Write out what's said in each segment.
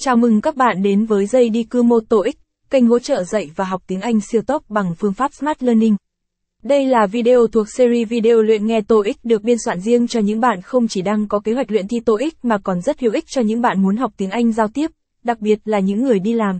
Chào mừng các bạn đến với dây đi cư mô TOEIC, kênh hỗ trợ dạy và học tiếng Anh siêu tốc bằng phương pháp Smart Learning. Đây là video thuộc series video luyện nghe TOEIC được biên soạn riêng cho những bạn không chỉ đang có kế hoạch luyện thi TOEIC mà còn rất hữu ích cho những bạn muốn học tiếng Anh giao tiếp, đặc biệt là những người đi làm.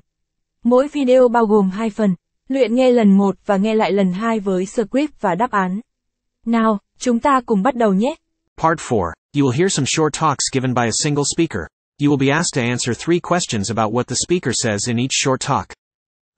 Mỗi video bao gồm hai phần, luyện nghe lần 1 và nghe lại lần 2 với script và đáp án. Nào, chúng ta cùng bắt đầu nhé. Part 4. You will hear some short talks given by a single speaker. You will be asked to answer three questions about what the speaker says in each short talk.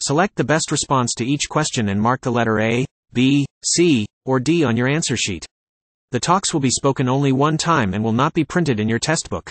Select the best response to each question and mark the letter A, B, C, or D on your answer sheet. The talks will be spoken only one time and will not be printed in your test book.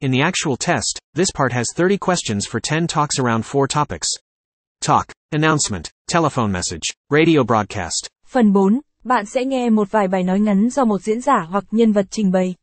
In the actual test, this part has 30 questions for 10 talks around four topics. Talk, announcement, telephone message, radio broadcast. Phần 4, bạn sẽ nghe một vài bài nói ngắn do một diễn giả hoặc nhân vật trình bày.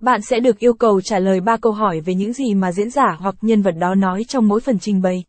Bạn sẽ được yêu cầu trả lời 3 câu hỏi về những gì mà diễn giả hoặc nhân vật đó nói trong mỗi phần trình bày.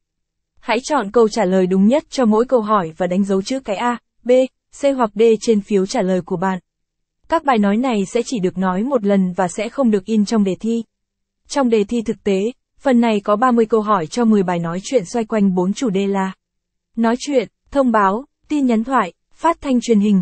Hãy chọn câu trả lời đúng nhất cho mỗi câu hỏi và đánh dấu chữ cái A, B, C hoặc D trên phiếu trả lời của bạn. Các bài nói này sẽ chỉ được nói một lần và sẽ không được in trong đề thi. Trong đề thi thực tế, phần này có 30 câu hỏi cho 10 bài nói chuyện xoay quanh 4 chủ đề là Nói chuyện, thông báo, tin nhắn thoại, phát thanh truyền hình.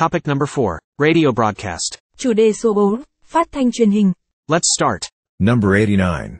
Topic number 4. Radio broadcast. Chủ đề số 4, phát thanh truyền hình. Let's start. Number 89.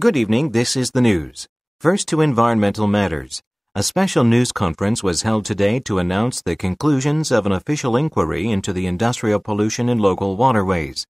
Good evening, this is the news. First to environmental matters. A special news conference was held today to announce the conclusions of an official inquiry into the industrial pollution in local waterways.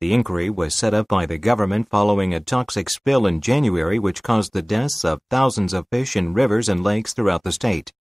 The inquiry was set up by the government following a toxic spill in January which caused the deaths of thousands of fish in rivers and lakes throughout the state.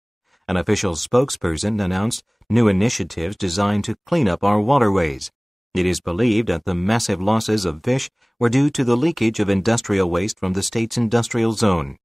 An official spokesperson announced new initiatives designed to clean up our waterways. It is believed that the massive losses of fish were due to the leakage of industrial waste from the state's industrial zone.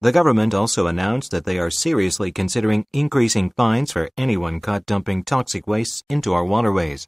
The government also announced that they are seriously considering increasing fines for anyone caught dumping toxic wastes into our waterways.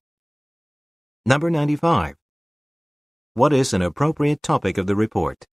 Number 95. What is an appropriate topic of the report?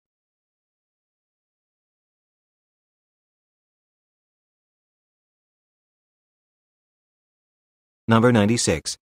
Number 96.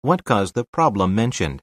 What caused the problem mentioned?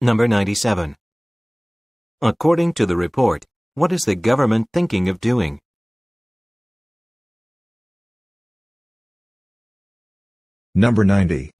Number 97. According to the report, what is the government thinking of doing? Number 90.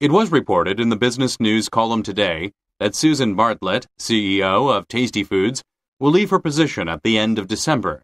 It was reported in the Business News column today that Susan Bartlett, CEO of Tasty Foods, will leave her position at the end of December.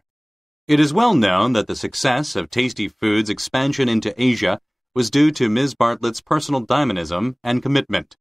It is well known that the success of Tasty Foods' expansion into Asia was due to Ms. Bartlett's personal dynamism and commitment.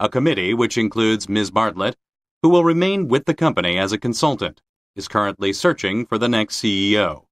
A committee, which includes Ms. Bartlett, who will remain with the company as a consultant, is currently searching for the next CEO.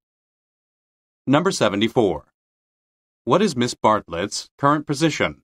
Number 74. What is Miss Bartlett's current position?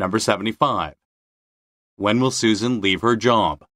Number 75. When will Susan leave her job?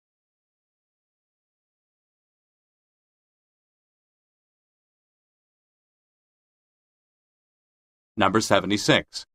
Number 76.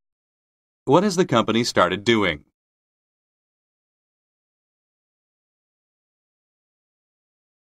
What has the company started doing?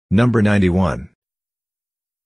Number 91.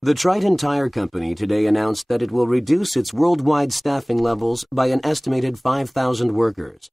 The Triton Tire Company today announced that it will reduce its worldwide staffing levels by an estimated 5,000 workers.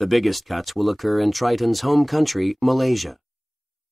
The biggest cuts will occur in Triton's home country, Malaysia.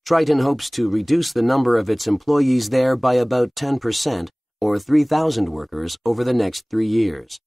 Triton hopes to reduce the number of its employees there by about 10%, or 3,000 workers, over the next three years.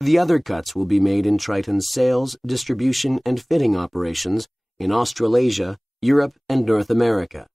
The other cuts will be made in Triton's sales, distribution, and fitting operations in Australasia, Europe, and North America.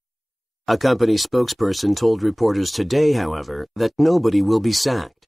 A company spokesperson told reporters today, however, that nobody will be sacked.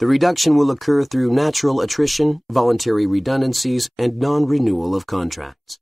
The reduction will occur through natural attrition, voluntary redundancies, and non renewal of contracts.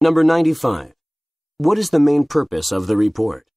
Number 95. What is the main purpose of the report?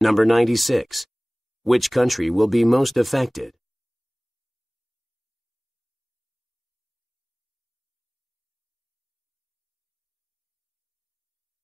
Number 96. Which country will be most affected?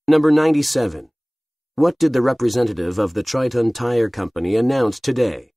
Number 97. What did the representative of the Triton Tire Company announce today?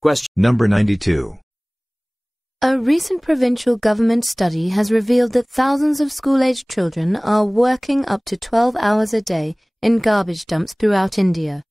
Question Number 92. A recent provincial government study has revealed that thousands of school-aged children are working up to 12 hours a day in garbage dumps throughout India.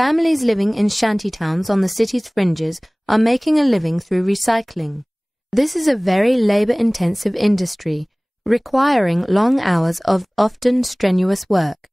Families living in shanty towns on the city's fringes are making a living through recycling. This is a very labor-intensive industry, requiring long hours of often strenuous work.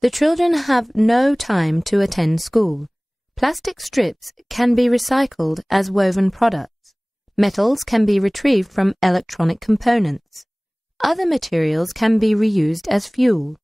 The children have no time to attend school. Plastic strips can be recycled as woven products. Metals can be retrieved from electronic components. Other materials can be reused as fuel.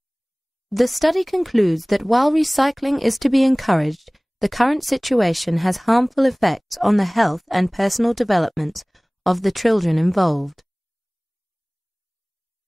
The study concludes that while recycling is to be encouraged, the current situation has harmful effects on the health and personal development of the children involved.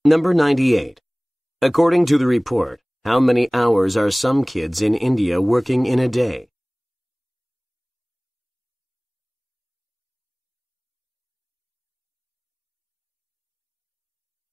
Number 98. According to the report, how many hours are some kids in India working in a day?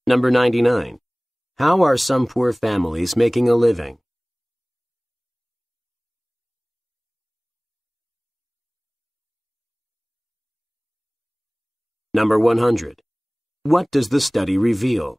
Number 99. How are some poor families making a living? Number 100. What does the study reveal?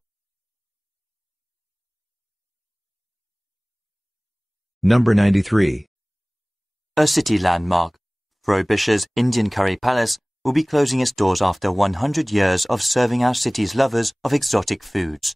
Number 93. A city landmark, Frobisher's Indian Curry Palace will be closing its doors after 100 years of serving our city's lovers of exotic foods.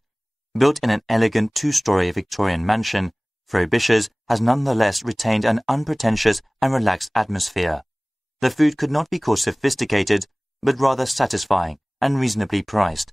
Built in an elegant two-story Victorian mansion, Frobisher's has nonetheless retained an unpretentious and relaxed atmosphere. The food could not be called sophisticated, but rather satisfying and reasonably priced.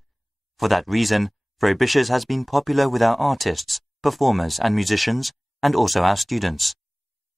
For that reason, Frobisher's has been popular with our artists, performers and musicians, and also our students.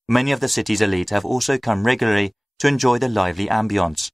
Many of the city's elite have also come regularly to enjoy the lively ambience.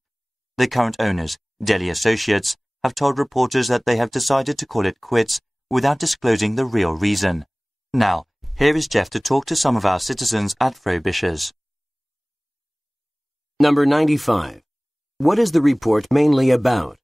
The current owners, Delhi Associates, have told reporters that they have decided to call it quits without disclosing the real reason. Now, here is Jeff to talk to some of our citizens at Frobisher's. Number 95. What is the report mainly about?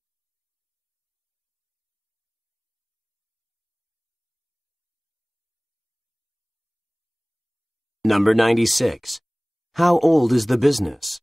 Number 96. How old is the business?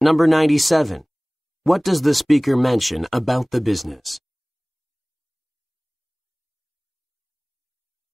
Number 97. What does the speaker mention about the business?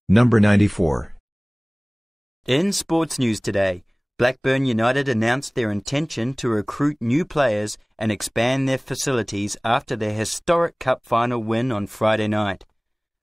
Number 94. In sports news today, Blackburn United announced their intention to recruit new players and expand their facilities after their historic cup final win on Friday night.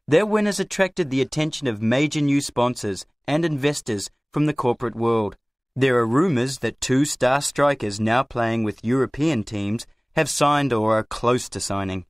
Their win has attracted the attention of major new sponsors and investors from the corporate world. There are rumours that two star strikers now playing with European teams have signed or are close to signing.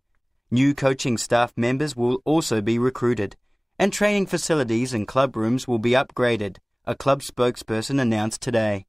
New coaching staff members will also be recruited, and training facilities and club rooms will be upgraded, a club spokesperson announced today.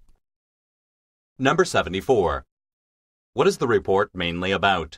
Number 74. What is the report mainly about?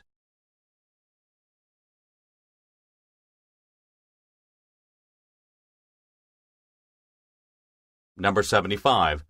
Number 75.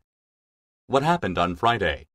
What happened on Friday?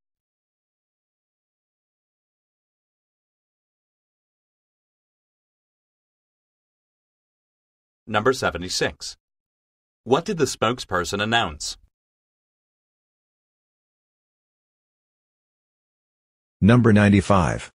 Number 76. What did the spokesperson announce? Number 95.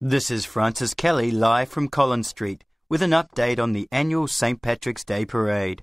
This is Francis Kelly live from Collins Street with an update on the annual St. Patrick's Day Parade.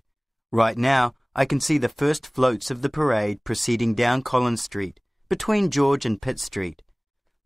Right now, I can see the first floats of the parade proceeding down Collins Street between George and Pitt Street.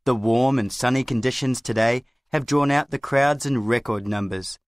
The warm and sunny conditions today have drawn out the crowds in record numbers.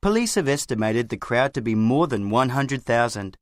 Police have estimated the crowd to be more than 100,000.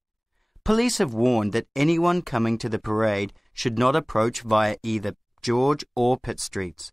Police have warned that anyone coming to the parade should not approach via either George or Pitt Streets.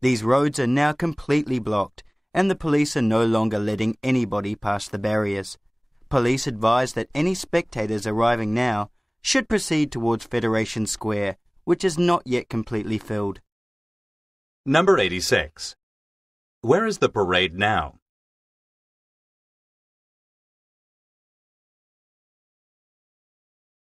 These roads are now completely blocked, and the police are no longer letting anybody past the barriers. Police advise that any spectators arriving now should proceed towards Federation Square, which is not yet completely filled. Number 86. Where is the parade now?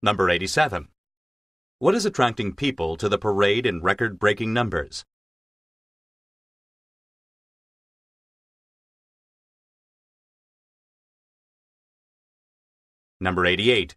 Number 87. What is attracting people to the parade in record breaking numbers? Number 88.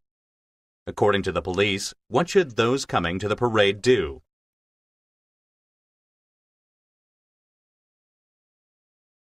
According to the police, what should those coming to the parade do?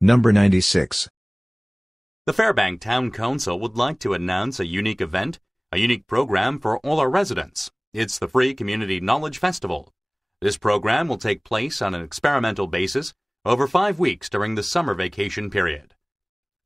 Number 96. The Fairbank Town Council would like to announce a unique event, a unique program for all our residents. It's the Free Community Knowledge Festival. This program will take place on an experimental basis over five weeks during the summer vacation period.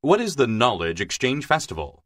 What is the Knowledge Exchange Festival?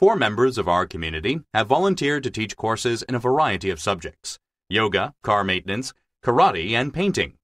Four members of our community have volunteered to teach courses in a variety of subjects yoga, car maintenance, karate, and painting.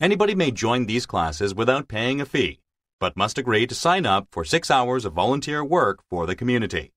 Anybody may join these classes without paying a fee, but must agree to sign up for six hours of volunteer work for the community.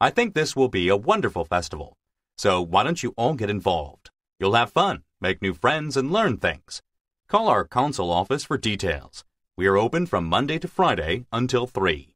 I think this will be a wonderful festival, so why don't you all get involved? You'll have fun, make new friends, and learn things. Call our council office for details. We are open from Monday to Friday until 3.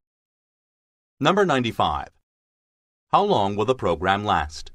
Number 95. How long will the program last?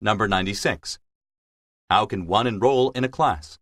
Number 96. How can one enroll in a class?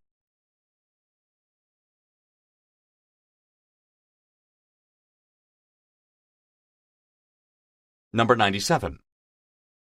Number 97.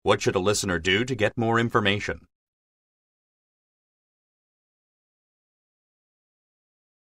What should a listener do to get more information?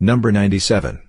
Number 97.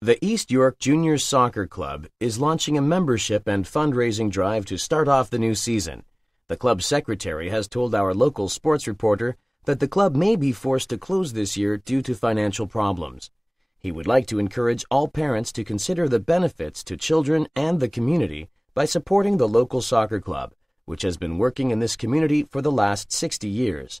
The East York Junior Soccer Club is launching a membership and fundraising drive to start off the new season. The club secretary has told our local sports reporter that the club may be forced to close this year due to financial problems. He would like to encourage all parents to consider the benefits to children and the community by supporting the local soccer club, which has been working in this community for the last 60 years.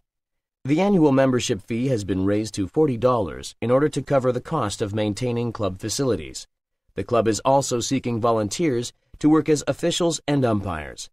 The annual membership fee has been raised to $40 in order to cover the cost of maintaining club facilities. The club is also seeking volunteers to work as officials and umpires.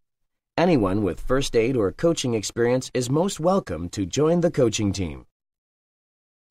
Anyone with first aid or coaching experience is most welcome to join the coaching team.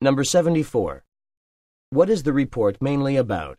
Number 74. What is the report mainly about?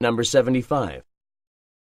Number 75.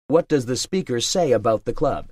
What does the speaker say about the club?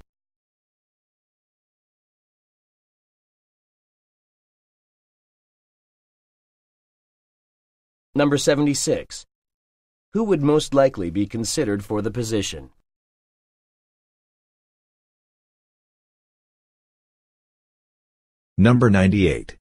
Number 76. Who would most likely be considered for the position? Number 98.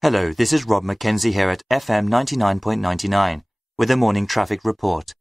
Hello, this is Rob Mackenzie here at FM 99.99 with a morning traffic report.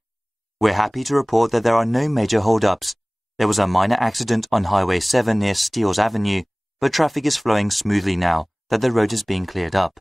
We're happy to report that there are no major hold-ups. There was a minor accident on Highway 7 near Steeles Avenue, but traffic is flowing smoothly now that the road is being cleared up.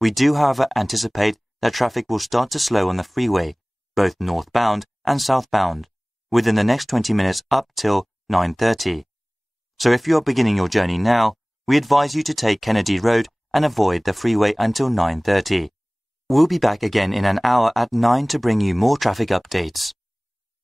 We do, however, anticipate that traffic will start to slow on the freeway, both northbound and southbound, within the next 20 minutes up till 9.30. So if you are beginning your journey now, we advise you to take Kennedy Road and avoid the freeway until 9.30. We'll be back again in an hour at 9 to bring you more traffic updates.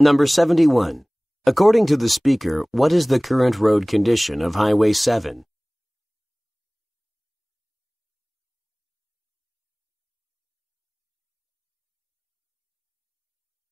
Number 71. According to the speaker, what is the current road condition of Highway 7?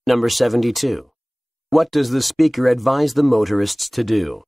Number 72. What does the speaker advise the motorists to do?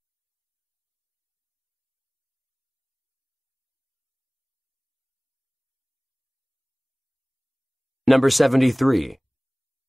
Number 73.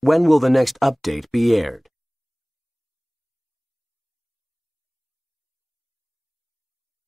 When will the next update be aired?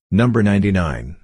Number 99.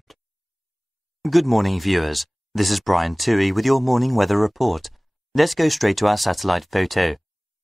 Good morning, viewers. This is Brian Toohey with your morning weather report. Let's go straight to our satellite photo.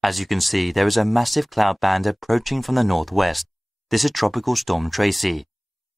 As you can see, there is a massive cloud band approaching from the northwest. This is Tropical Storm Tracy.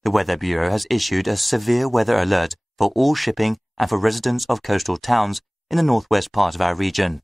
The Weather Bureau has issued a severe weather alert for all shipping and for residents of coastal towns in the northwest part of our region.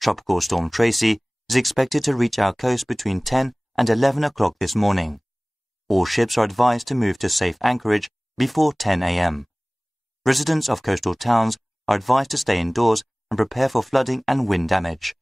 Tropical Storm Tracy is expected to reach our coast between 10 and 11 o'clock this morning. All ships are advised to move to safe anchorage before 10 a.m. Residents of coastal towns are advised to stay indoors and prepare for flooding and wind damage.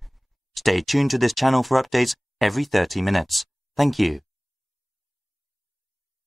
Stay tuned to this channel for updates every 30 minutes. Thank you.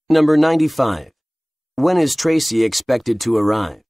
Number 95. When is Tracy expected to arrive?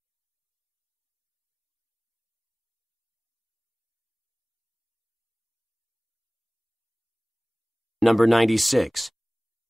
Number 96.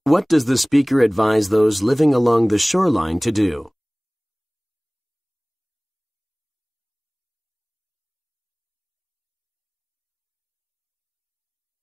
What does the speaker advise those living along the shoreline to do?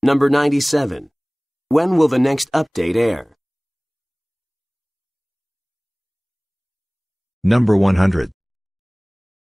Number 97. When will the next update air? Number 100.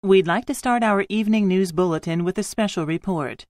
We'd like to start our evening news bulletin with a special report.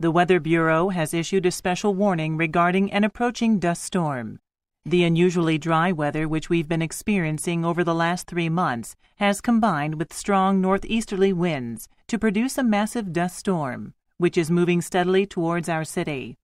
The Weather Bureau has issued a special warning regarding an approaching dust storm. The unusually dry weather which we've been experiencing over the last three months has combined with strong northeasterly winds to produce a massive dust storm, which is moving steadily towards our city.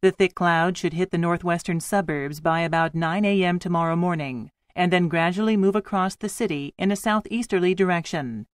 The thick cloud should hit the northwestern suburbs by about 9 a.m. tomorrow morning, and then gradually move across the city in a southeasterly direction.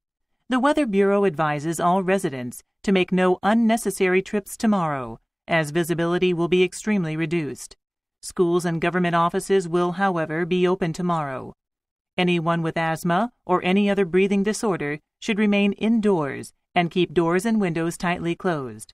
The Weather Bureau advises all residents to make no unnecessary trips tomorrow, as visibility will be extremely reduced. Schools and government offices will, however, be open tomorrow. Anyone with asthma or any other breathing disorder should remain indoors and keep doors and windows tightly closed.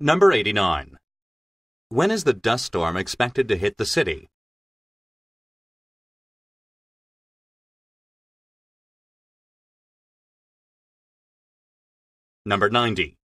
Number 89. When is the dust storm expected to hit the city? Number 90.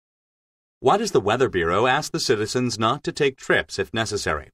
Why does the Weather Bureau ask the citizens not to take trips if necessary?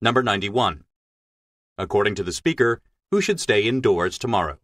Number 91. According to the speaker, who should stay indoors tomorrow?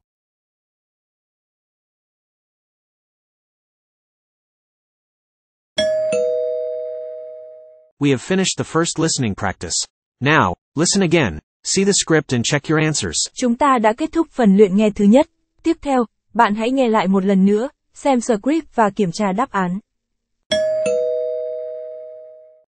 We have finished the first listening practice. Now, listen again, see the script and check your answers. Chúng ta đã kết thúc phần luyện nghe thứ nhất. Tiếp theo, bạn hãy nghe lại một lần nữa, xem script và kiểm tra đáp án.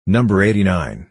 Number 89.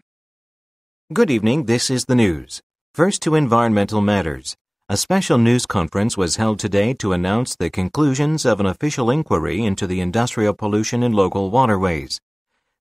Good evening, this is the news. First to environmental matters. A special news conference was held today to announce the conclusions of an official inquiry into the industrial pollution in local waterways.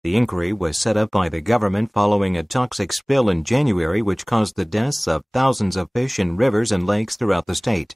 The inquiry was set up by the government following a toxic spill in January which caused the deaths of thousands of fish in rivers and lakes throughout the state.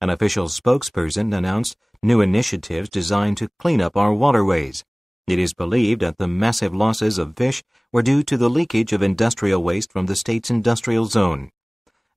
An official spokesperson announced new initiatives designed to clean up our waterways. It is believed that the massive losses of fish were due to the leakage of industrial waste from the state's industrial zone.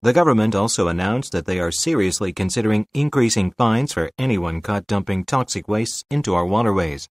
The government also announced that they are seriously considering increasing fines for anyone caught dumping toxic wastes into our waterways.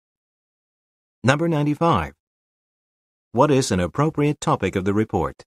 Number 95. What is an appropriate topic of the report?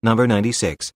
Number 96.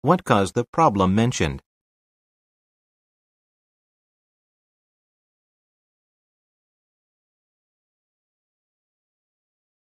What caused the problem mentioned?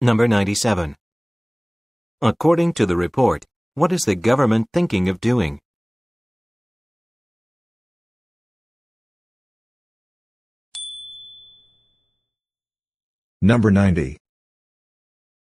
Number 97. According to the report, what is the government thinking of doing? Number 90.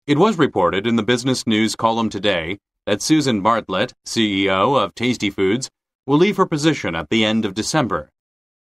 It was reported in the Business News column today that Susan Bartlett, CEO of Tasty Foods, will leave her position at the end of December.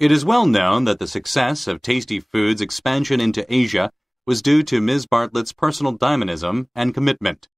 It is well known that the success of Tasty Foods' expansion into Asia was due to Ms. Bartlett's personal dynamism and commitment.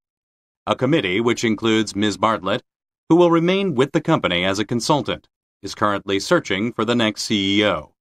A committee, which includes Ms. Bartlett, who will remain with the company as a consultant, is currently searching for the next CEO.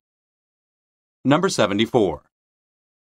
Number 74.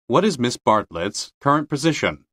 What is Miss Bartlett's current position?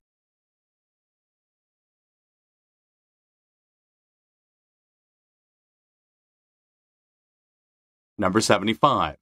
Number 75.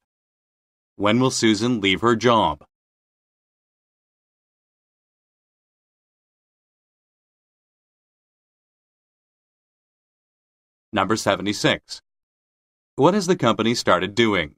When will Susan leave her job? Number 76. What has the company started doing?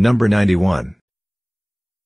Number 91.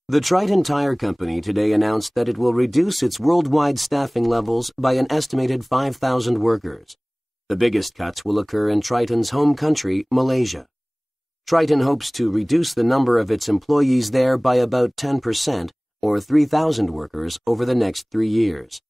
The Triton Tire Company today announced that it will reduce its worldwide staffing levels by an estimated 5,000 workers. The biggest cuts will occur in Triton's home country, Malaysia. Triton hopes to reduce the number of its employees there by about 10%, or 3,000 workers, over the next three years.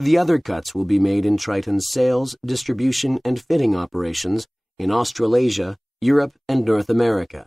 The other cuts will be made in Triton's sales, distribution, and fitting operations in Australasia, Europe, and North America.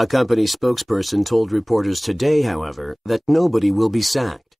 A company spokesperson told reporters today, however, that nobody will be sacked.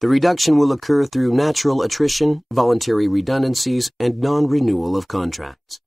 The reduction will occur through natural attrition, voluntary redundancies, and non renewal of contracts.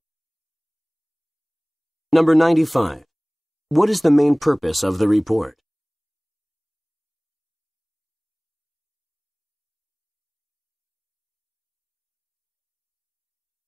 Number 95. What is the main purpose of the report?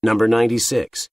Number 96.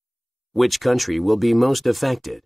Which country will be most affected?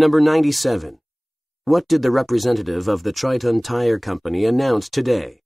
Number 97. What did the representative of the Triton Tire Company announce today?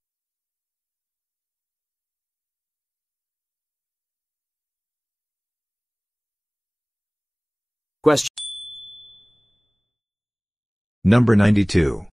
Question. Number 92.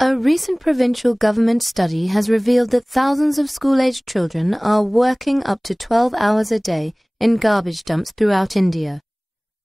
A recent provincial government study has revealed that thousands of school-aged children are working up to 12 hours a day in garbage dumps throughout India.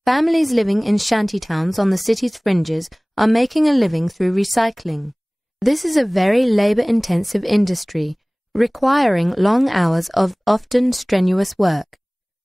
Families living in shanty towns on the city's fringes are making a living through recycling. This is a very labor-intensive industry, requiring long hours of often strenuous work.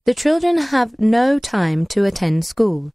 The children have no time to attend school.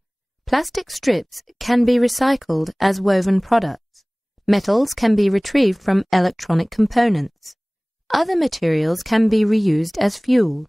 Plastic strips can be recycled as woven products. Metals can be retrieved from electronic components. Other materials can be reused as fuel.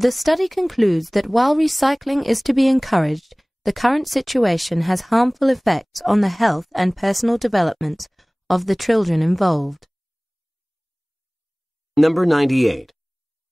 The study concludes that while recycling is to be encouraged, the current situation has harmful effects on the health and personal development of the children involved. Number 98.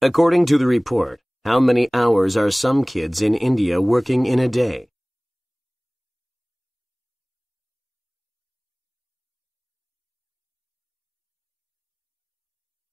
According to the report, how many hours are some kids in India working in a day?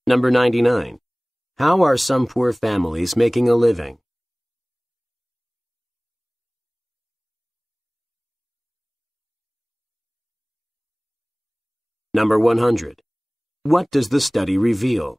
Number 99. How are some poor families making a living? Number 100. What does the study reveal?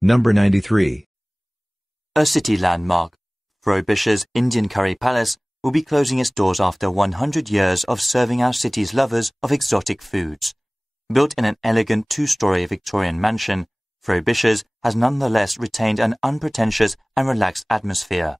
Number 93. A city landmark, Frobisher's Indian Curry Palace will be closing its doors after 100 years of serving our city's lovers of exotic foods. Built in an elegant two-story Victorian mansion, Frobisher's has nonetheless retained an unpretentious and relaxed atmosphere.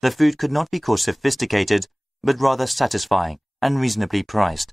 The food could not be called sophisticated, but rather satisfying and reasonably priced.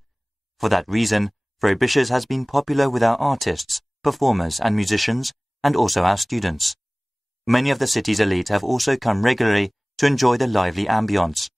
For that reason, Frobisher's has been popular with our artists, performers and musicians, and also our students. Many of the city's elite have also come regularly to enjoy the lively ambience.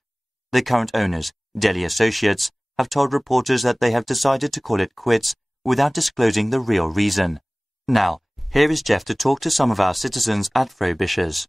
The current owners, Delhi Associates, have told reporters that they have decided to call it quits without disclosing the real reason. Now, here is Jeff to talk to some of our citizens at Frobisher's.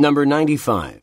Number 95.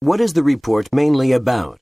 What is the report mainly about?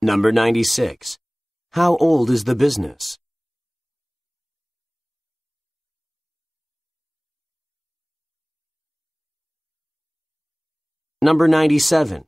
Number 96. How old is the business? Number 97.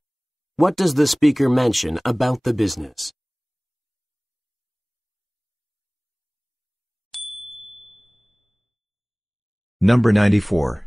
What does the speaker mention about the business? Number 94.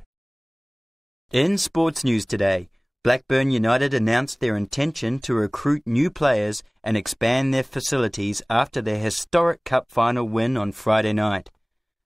In sports news today, Blackburn United announced their intention to recruit new players and expand their facilities after their historic cup final win on Friday night.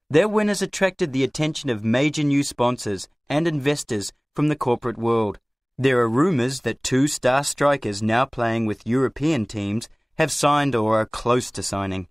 Their win has attracted the attention of major new sponsors and investors from the corporate world. There are rumours that two star strikers now playing with European teams have signed or are close to signing.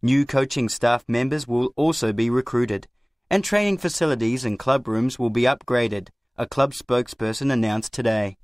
New coaching staff members will also be recruited, and training facilities and club rooms will be upgraded, a club spokesperson announced today.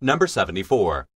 Number 74.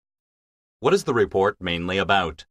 What is the report mainly about?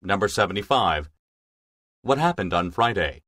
Number 75. What happened on Friday?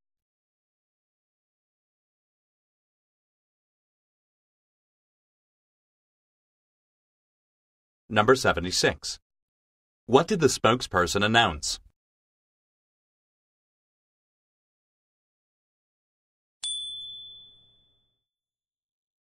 Number 76. What did the spokesperson announce?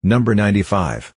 Number 95.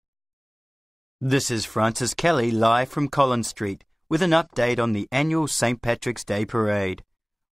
This is Francis Kelly live from Collins Street with an update on the annual St. Patrick's Day Parade.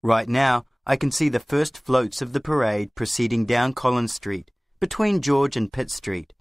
Right now, I can see the first floats of the parade proceeding down Collins Street between George and Pitt Street.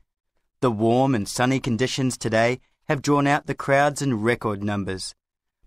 The warm and sunny conditions today have drawn out the crowds in record numbers.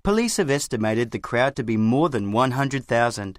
Police have estimated the crowd to be more than 100,000.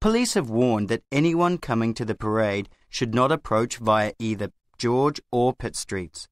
Police have warned that anyone coming to the parade should not approach via either George or Pitt Streets.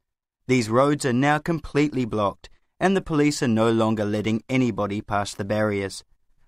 These roads are now completely blocked, and the police are no longer letting anybody pass the barriers.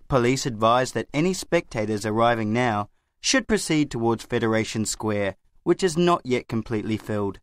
Police advise that any spectators arriving now should proceed towards Federation Square, which is not yet completely filled.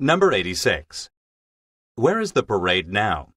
Number 86. Where is the parade now?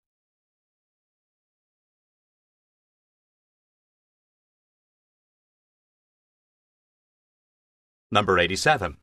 Number 87.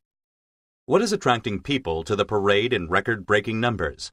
What is attracting people to the parade in record breaking numbers?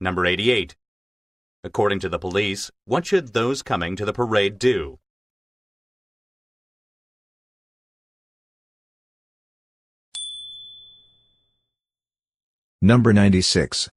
Number 88. According to the police, what should those coming to the parade do? Number 96.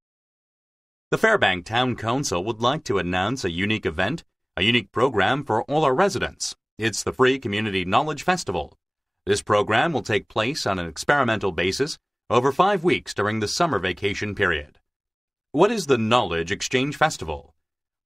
The Fairbank Town Council would like to announce a unique event, a unique program for all our residents. It's the Free Community Knowledge Festival. This program will take place on an experimental basis over five weeks during the summer vacation period. What is the Knowledge Exchange Festival?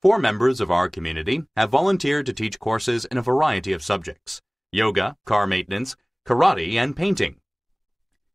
Four members of our community have volunteered to teach courses in a variety of subjects yoga, car maintenance, karate, and painting.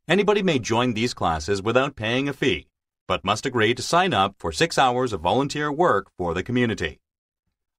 Anybody may join these classes without paying a fee, but must agree to sign up for six hours of volunteer work for the community.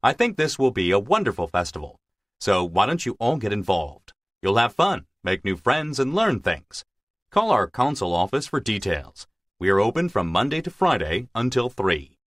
I think this will be a wonderful festival, so why don't you all get involved? You'll have fun, make new friends, and learn things. Call our council office for details. We are open from Monday to Friday until 3.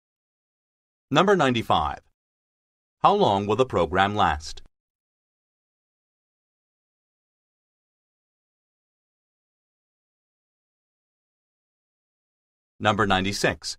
Number 95. How long will the program last? Number 96.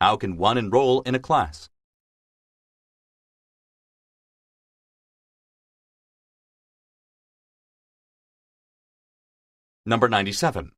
How can one enroll in a class? Number 97.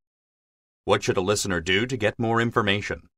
What should a listener do to get more information?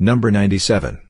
Number 97.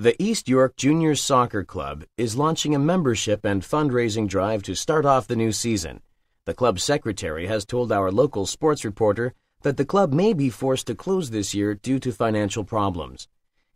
The East York Junior Soccer Club is launching a membership and fundraising drive to start off the new season. The club secretary has told our local sports reporter that the club may be forced to close this year due to financial problems.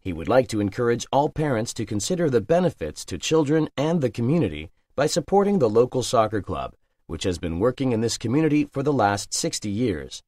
He would like to encourage all parents to consider the benefits to children and the community by supporting the local soccer club, which has been working in this community for the last 60 years.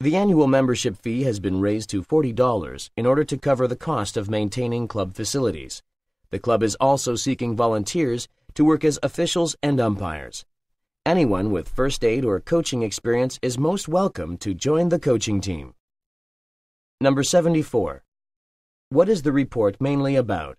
The annual membership fee has been raised to $40 in order to cover the cost of maintaining club facilities. The club is also seeking volunteers to work as officials and umpires. Anyone with first aid or coaching experience is most welcome to join the coaching team. Number 74. What is the report mainly about?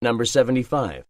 Number 75.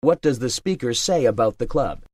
What does the speaker say about the club?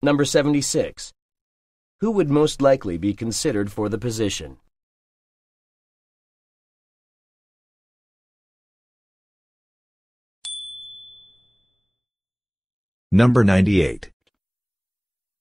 Number 76. Who would most likely be considered for the position? Number 98.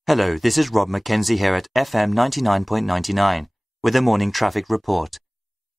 Hello, this is Rob Mackenzie here at FM 99.99 with a morning traffic report.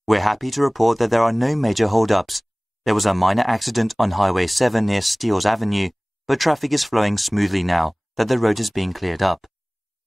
We're happy to report that there are no major hold-ups. There was a minor accident on Highway 7 near Steeles Avenue, but traffic is flowing smoothly now that the road is being cleared up.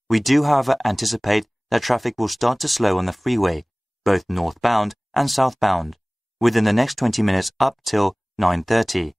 We do, however, anticipate that traffic will start to slow on the freeway, both northbound and southbound, within the next 20 minutes up till 9.30.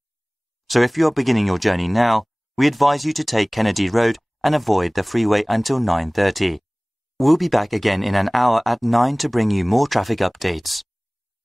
So if you are beginning your journey now, we advise you to take Kennedy Road and avoid the freeway until 9.30. We'll be back again in an hour at 9 to bring you more traffic updates.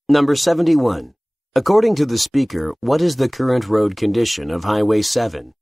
Number 71. According to the speaker, what is the current road condition of Highway 7?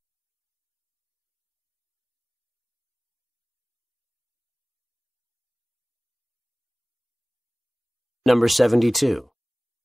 Number 72.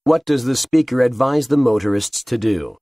What does the speaker advise the motorists to do?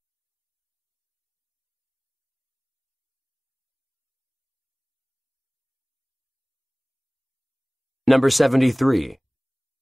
Number 73.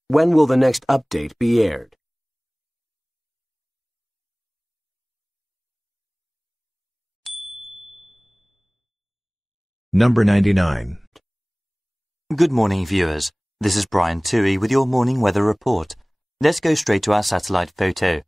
When will the next update be aired? Number 99. Good morning, viewers. This is Brian Toohey with your morning weather report. Let's go straight to our satellite photo.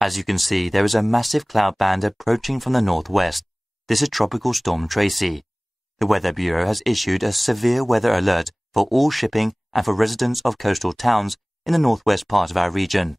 As you can see, there is a massive cloud band approaching from the northwest. This is Tropical Storm Tracy. The Weather Bureau has issued a severe weather alert for all shipping and for residents of coastal towns in the northwest part of our region.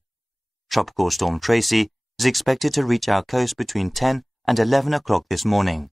Tropical Storm Tracy is expected to reach our coast between 10 and 11 o'clock this morning.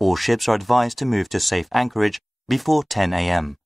All ships are advised to move to safe anchorage before 10 a.m.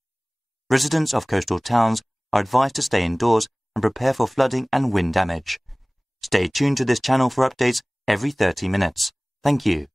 Residents of coastal towns are advised to stay indoors and prepare for flooding and wind damage. Stay tuned to this channel for updates every 30 minutes. Thank you.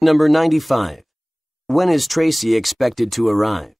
Number 95. When is Tracy expected to arrive?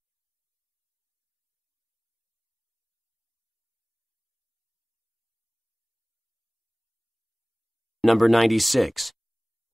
Number 96.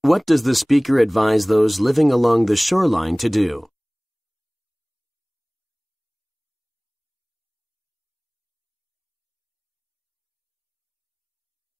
What does the speaker advise those living along the shoreline to do?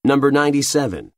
Number 97.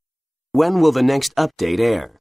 When will the next update air?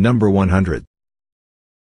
Number 100.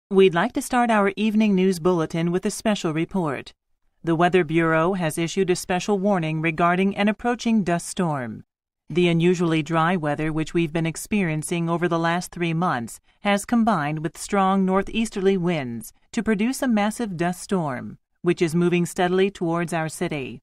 We'd like to start our evening news bulletin with a special report. The Weather Bureau has issued a special warning regarding an approaching dust storm. The unusually dry weather which we've been experiencing over the last three months has combined with strong northeasterly winds to produce a massive dust storm, which is moving steadily towards our city.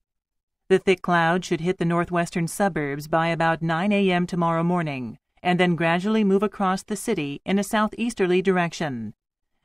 The thick cloud should hit the northwestern suburbs by about 9 a.m. tomorrow morning, and then gradually move across the city in a southeasterly direction.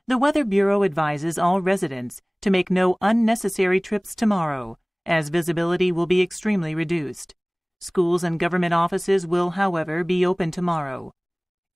The Weather Bureau advises all residents to make no unnecessary trips tomorrow, as visibility will be extremely reduced. Schools and government offices will, however, be open tomorrow.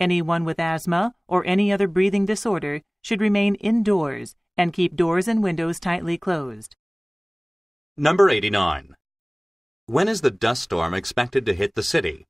Anyone with asthma or any other breathing disorder should remain indoors and keep doors and windows tightly closed. Number 89. When is the dust storm expected to hit the city?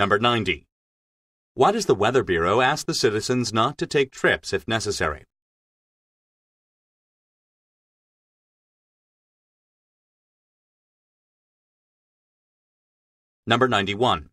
Number 90. Why does the Weather Bureau ask the citizens not to take trips if necessary? Number 91.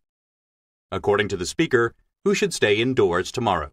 According to the speaker, who should stay indoors tomorrow?